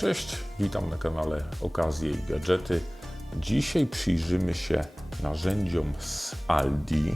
Cześć, witam na kanale Okazje i Gadżety. Dzisiaj przyjrzymy się narzędziom z Aldi.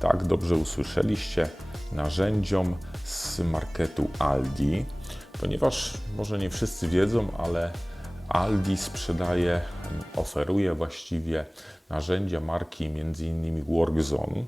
Tak, dobrze usłyszeliście, narzędziom z marketu Aldi, ponieważ może nie wszyscy wiedzą, ale Aldi sprzedaje, oferuje właściwie narzędzia marki m.in. Workzone.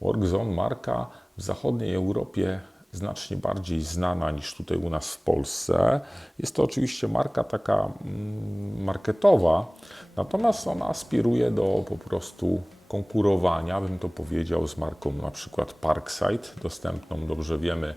Workzone marka w zachodniej Europie znacznie bardziej znana niż tutaj u nas w Polsce. Jest to oczywiście marka taka mm, marketowa, natomiast ona aspiruje do po prostu konkurowania, bym to powiedział, z marką na przykład Parkside, dostępną, dobrze wiemy,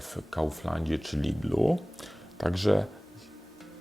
w Kauflandzie czy Lidlu. Także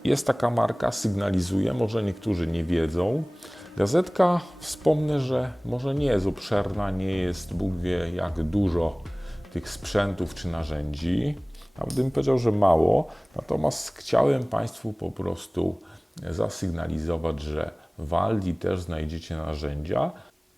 jest taka marka, sygnalizuje, może niektórzy nie wiedzą. Gazetka, wspomnę, że może nie jest obszerna, nie jest Bóg wie jak dużo tych sprzętów czy narzędzi. Nawet bym powiedział, że mało. Natomiast chciałem Państwu po prostu zasygnalizować, że w Aldi też znajdziecie narzędzia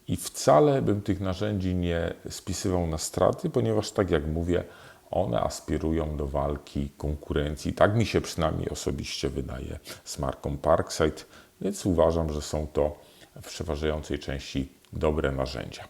i wcale bym tych narzędzi nie spisywał na straty, ponieważ tak jak mówię, one aspirują do walki, konkurencji. Tak mi się przynajmniej osobiście wydaje z marką Parkside, więc uważam, że są to w przeważającej części dobre narzędzia.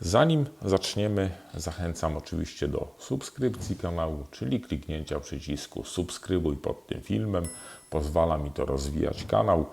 Zanim zaczniemy, zachęcam oczywiście do subskrypcji kanału, czyli kliknięcia przycisku subskrybuj pod tym filmem. Pozwala mi to rozwijać kanał.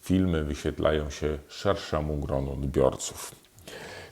Filmy wyświetlają się szerszemu gronu odbiorców.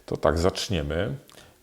To tak, zaczniemy.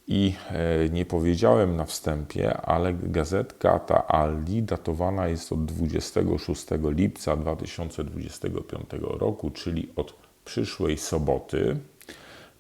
I e, nie powiedziałem na wstępie, ale gazetka ta Aldi datowana jest od 26 lipca 2025 roku, czyli od przyszłej soboty.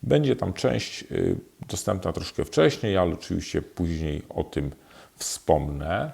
Będzie tam część y, dostępna troszkę wcześniej, ale oczywiście później o tym wspomnę.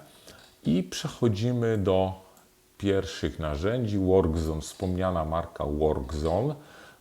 I przechodzimy do pierwszych narzędzi. Workzone, wspomniana marka Workzone.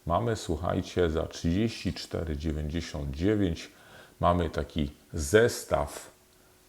Mamy, słuchajcie, za 34,99 mamy taki zestaw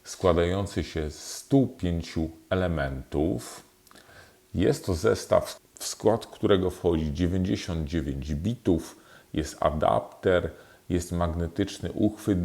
składający się z 105 elementów. Jest to zestaw, w skład którego wchodzi 99 bitów, jest adapter, jest magnetyczny uchwyt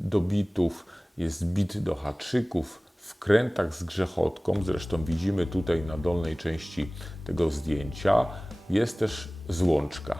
do bitów, jest bit do haczyków, wkrętach z grzechotką, zresztą widzimy tutaj na dolnej części tego zdjęcia, jest też złączka.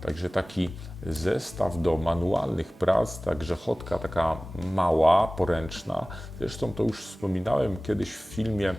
Także taki zestaw do manualnych prac, ta grzechotka taka mała, poręczna. Zresztą to już wspominałem kiedyś w filmie,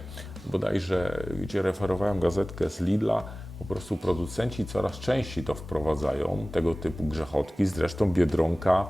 bodajże, gdzie referowałem gazetkę z Lidla, po prostu producenci coraz częściej to wprowadzają, tego typu grzechotki. Zresztą Biedronka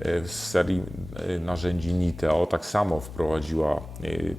e, z serii e, narzędzi Niteo tak samo wprowadziła e,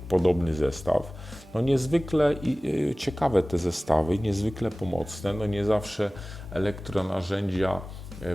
podobny zestaw. No niezwykle ciekawe te zestawy, niezwykle pomocne. No nie zawsze elektronarzędzia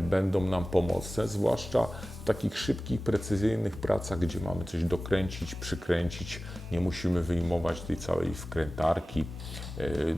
będą nam pomocne, zwłaszcza w takich szybkich, precyzyjnych pracach, gdzie mamy coś dokręcić, przykręcić, nie musimy wyjmować tej całej wkrętarki,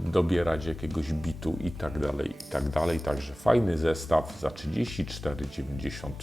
dobierać jakiegoś bitu i tak dalej, i tak dalej. Także fajny zestaw za 34,99.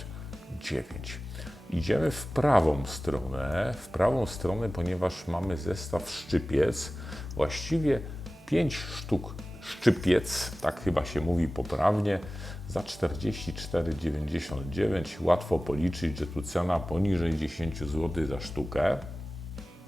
Idziemy w prawą stronę, w prawą stronę, ponieważ mamy zestaw szczypiec, właściwie 5 sztuk szczypiec, tak chyba się mówi poprawnie, za 44,99. Łatwo policzyć, że tu cena poniżej 10 zł za sztukę.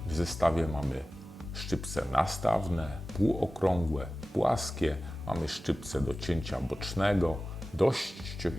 W zestawie mamy szczypce nastawne, półokrągłe, płaskie, mamy szczypce do cięcia bocznego, do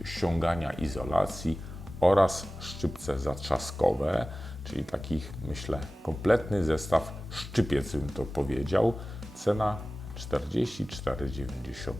ściągania izolacji oraz szczypce zatrzaskowe, czyli takich, myślę, kompletny zestaw szczypiec, bym to powiedział. Cena 44,99.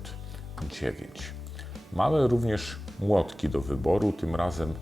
Mamy również młotki do wyboru, tym razem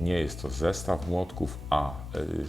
nie jest to zestaw młotków, a y,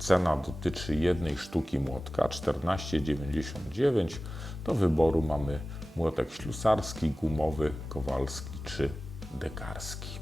Cena dotyczy jednej sztuki młotka 14,99. Do wyboru mamy młotek ślusarski, gumowy, kowalski czy dekarski.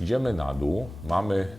Idziemy na dół. Mamy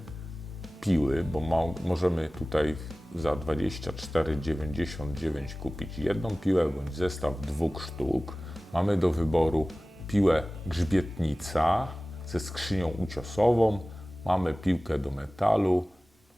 piły, bo możemy tutaj za 24,99 kupić jedną piłę bądź zestaw dwóch sztuk. Mamy do wyboru piłę grzbietnica ze skrzynią uciosową. Mamy piłkę do metalu,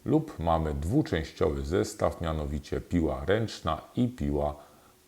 lub mamy dwuczęściowy zestaw, mianowicie piła ręczna i piła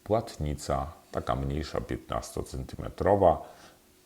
płatnica, taka mniejsza 15 cm,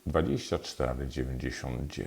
24,99.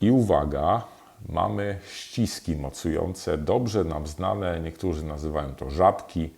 I uwaga, mamy ściski mocujące, dobrze nam znane, niektórzy nazywają to żabki.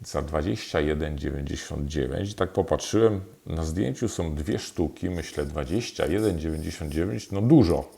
za 21,99. Tak popatrzyłem, na zdjęciu są dwie sztuki, myślę 21,99, no dużo,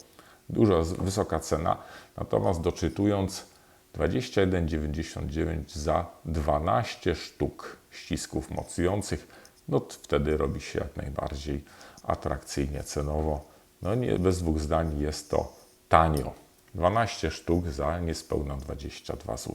dużo, z- wysoka cena. Natomiast doczytując 21,99 za 12 sztuk ścisków mocujących, no wtedy robi się jak najbardziej atrakcyjnie cenowo. No nie, bez dwóch zdań jest to tanio. 12 sztuk za niespełna 22 zł.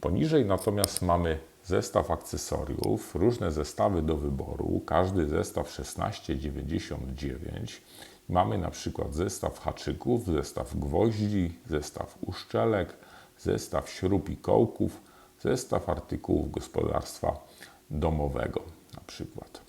Poniżej natomiast mamy zestaw akcesoriów, różne zestawy do wyboru, każdy zestaw 16,99. Mamy na przykład zestaw haczyków, zestaw gwoździ, zestaw uszczelek, zestaw śrub i kołków, zestaw artykułów gospodarstwa domowego na przykład.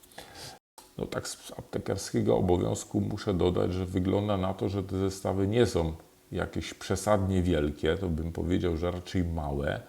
No tak z aptekarskiego obowiązku muszę dodać, że wygląda na to, że te zestawy nie są jakieś przesadnie wielkie, to bym powiedział, że raczej małe.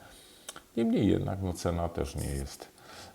Niemniej jednak no, cena też nie jest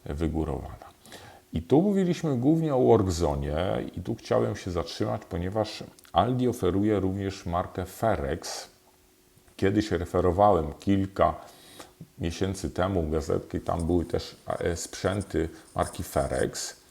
wygórowana. I tu mówiliśmy głównie o Workzone i tu chciałem się zatrzymać, ponieważ Aldi oferuje również markę Ferex. Kiedyś referowałem kilka miesięcy temu gazetki, tam były też e, sprzęty marki Ferex.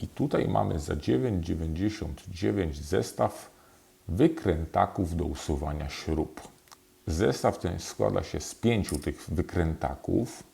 I tutaj mamy za 9,99 zestaw wykrętaków do usuwania śrub. Zestaw ten składa się z pięciu tych wykrętaków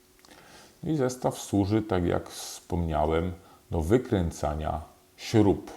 i zestaw służy, tak jak wspomniałem, do wykręcania śrub.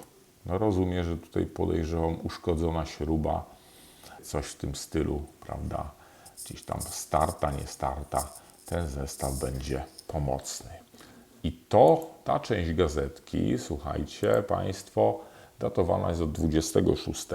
No rozumiem, że tutaj podejrzewam uszkodzona śruba, coś w tym stylu, prawda? Gdzieś tam starta, nie starta. Ten zestaw będzie pomocny. I to, ta część gazetki, słuchajcie Państwo, datowana jest od 26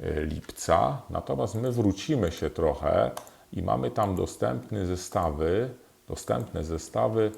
lipca. Natomiast my wrócimy się trochę i mamy tam dostępne zestawy, dostępne zestawy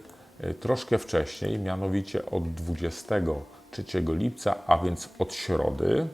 y, troszkę wcześniej, mianowicie od 23 lipca, a więc od środy.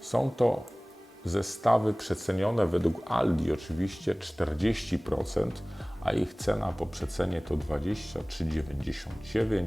Są to zestawy przecenione według Aldi oczywiście 40%, a ich cena po przecenie to 23,99.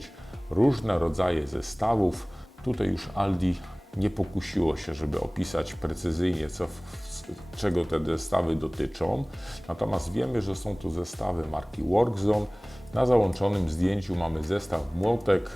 Różne rodzaje zestawów. Tutaj już Aldi nie pokusiło się, żeby opisać precyzyjnie, co, w- czego te zestawy dotyczą. Natomiast wiemy, że są to zestawy marki Workzone. Na załączonym zdjęciu mamy zestaw młotek,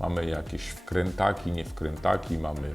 mamy jakieś wkrętaki, nie wkrętaki, mamy,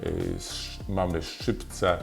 yy, mamy szczypce,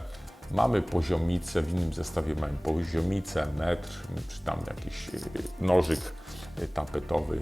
mamy poziomicę, w innym zestawie mamy poziomicę, metr, czy tam jakiś yy, nożyk yy, tapetowy.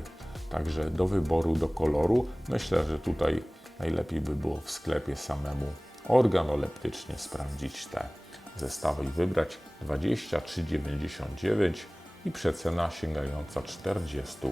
Także do wyboru, do koloru. Myślę, że tutaj najlepiej by było w sklepie samemu organoleptycznie sprawdzić te zestawy i wybrać 23,99 i przecena sięgająca 40%.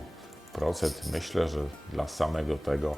Myślę, że dla samego tego,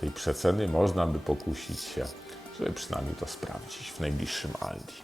tej przeceny można by pokusić się, żeby przynajmniej to sprawdzić w najbliższym Aldi.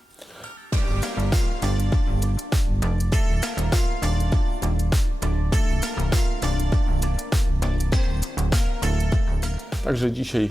Także dzisiaj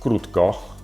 krótko,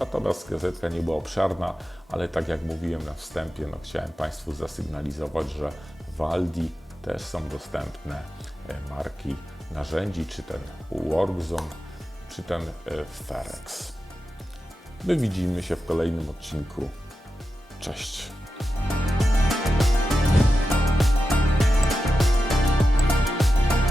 natomiast gazetka nie była obszerna, ale tak jak mówiłem na wstępie, no chciałem Państwu zasygnalizować, że w Aldi też są dostępne e, marki narzędzi, czy ten Workzone, czy ten e, Ferex. My widzimy się w kolejnym odcinku. Cześć.